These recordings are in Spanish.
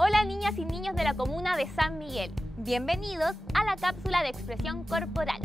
Hola niñas y niños de la comuna de San Miguel. Bienvenidos a la cápsula de expresión corporal.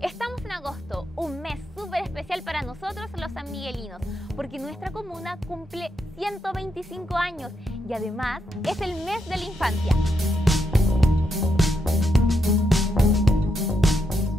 Estamos en agosto, un mes súper especial para nosotros los sanmiguelinos, porque nuestra comuna cumple 125 años y además es el mes de la infancia.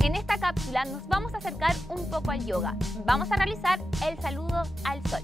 En esta cápsula nos vamos a acercar un poco al yoga. Vamos a realizar el saludo al sol.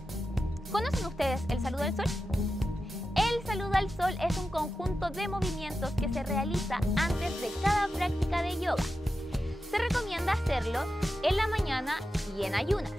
¿Conocen ustedes el saludo al sol? El saludo al sol es un conjunto de movimientos que se realiza antes de cada práctica de yoga. Se recomienda hacerlo en la mañana y en ayunas.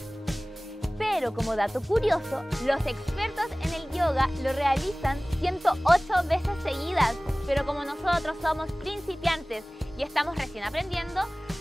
Pero como dato curioso, los expertos en el yoga lo realizan 108 veces seguidas, pero como nosotros somos principiantes y estamos recién aprendiendo,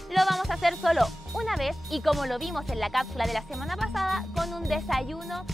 lo vamos a hacer solo una vez y como lo vimos en la cápsula de la semana pasada, con un desayuno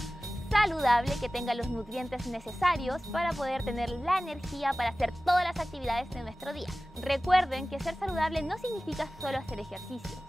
saludable que tenga los nutrientes necesarios para poder tener la energía para hacer todas las actividades de nuestro día. Recuerden que ser saludable no significa solo hacer ejercicios,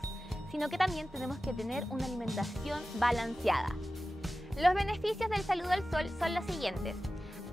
sino que también tenemos que tener una alimentación balanceada. Los beneficios del saludo al sol son los siguientes.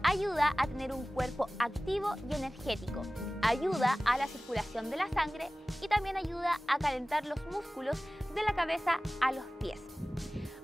Ayuda a tener un cuerpo activo y energético. Ayuda a la circulación de la sangre y también ayuda a calentar los músculos de la cabeza a los pies.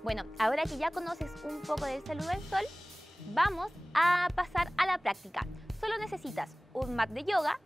Bueno, ahora que ya conoces un poco del saludo al sol, vamos a pasar a la práctica. Solo necesitas un mat de yoga.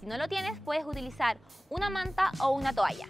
Si no lo tienes, puedes utilizar una manta o una toalla.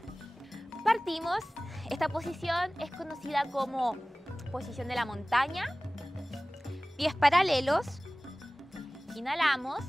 Partimos. Esta posición es conocida como posición de la montaña. Pies paralelos. Inhalamos.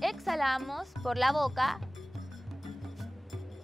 Exhalamos por la boca.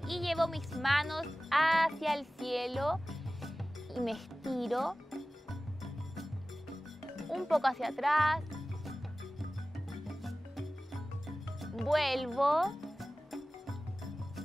Y llevo mis manos hacia el cielo y me estiro un poco hacia atrás, vuelvo,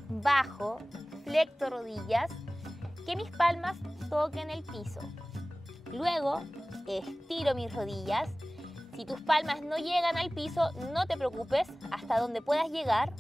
bajo, flecto rodillas, que mis palmas toquen el piso. Luego estiro mis rodillas. Si tus palmas no llegan al piso, no te preocupes, hasta donde puedas llegar.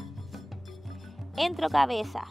Entro cabeza,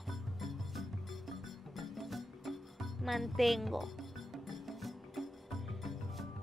mantengo.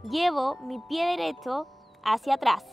Llevo mi pie derecho hacia atrás.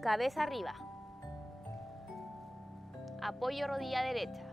Cabeza arriba. Apoyo rodilla derecha.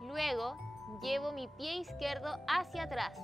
Luego llevo mi pie izquierdo hacia atrás.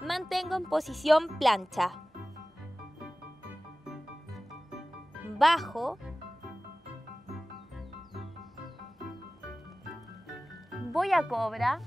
Mantengo en posición plancha. Bajo voy a cobra,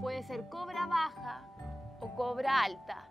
puede ser cobra baja o cobra alta.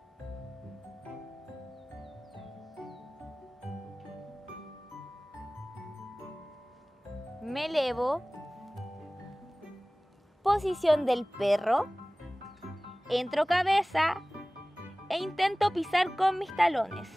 Me elevo, posición del perro, entro cabeza e intento pisar con mis talones.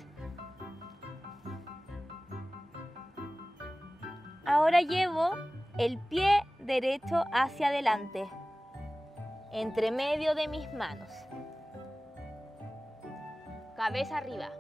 Ahora llevo el pie derecho hacia adelante, entre medio de mis manos. Cabeza arriba.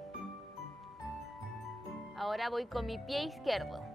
Ahora voy con mi pie izquierdo.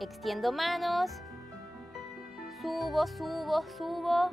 Extiendo manos. Subo, subo, subo.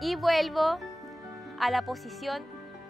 Y vuelvo a la posición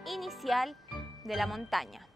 inicial de la montaña.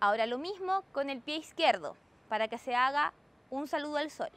Ahora lo mismo con el pie izquierdo, para que se haga un saludo al sol.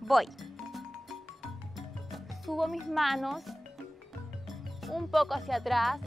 Voy. Subo mis manos un poco hacia atrás.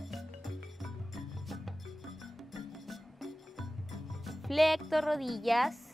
Flecto rodillas.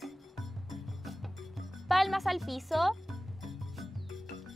Palmas al piso.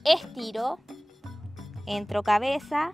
Estiro. Entro cabeza.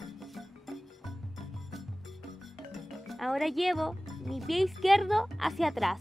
Ahora llevo mi pie izquierdo hacia atrás.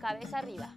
Cabeza arriba.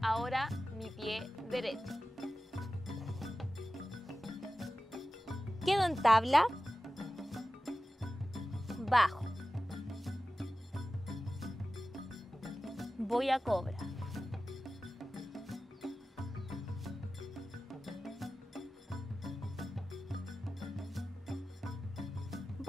Ahora mi pie derecho. Quedo en tabla. Bajo. Voy a cobra.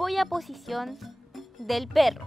voy a posición del perro.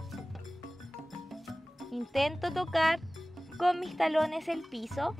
Intento tocar con mis talones el piso.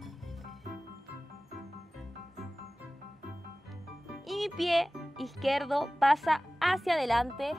Y mi pie izquierdo pasa hacia adelante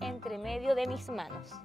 entre medio de mis manos.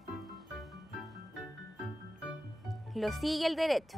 Lo sigue el derecho.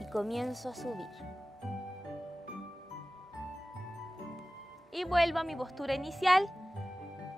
Y comienzo a subir. Y vuelvo a mi postura inicial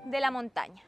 de la montaña.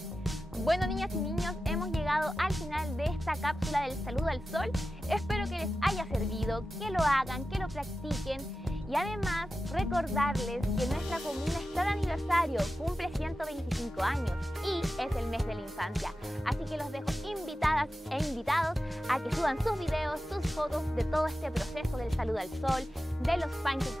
Bueno, niñas y niños, hemos llegado al final de esta cápsula del saludo al sol. Espero que les haya servido, que lo hagan, que lo practiquen y además recordarles que nuestra comuna está de aniversario, cumple 125 años y es el mes de la infancia. Así que los dejo invitadas e invitados a que suban sus videos, sus fotos de todo este proceso del saludo al sol, de los pancakes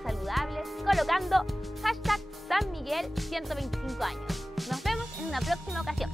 saludables, colocando hashtag San Miguel 125 años. Nos vemos en una próxima ocasión.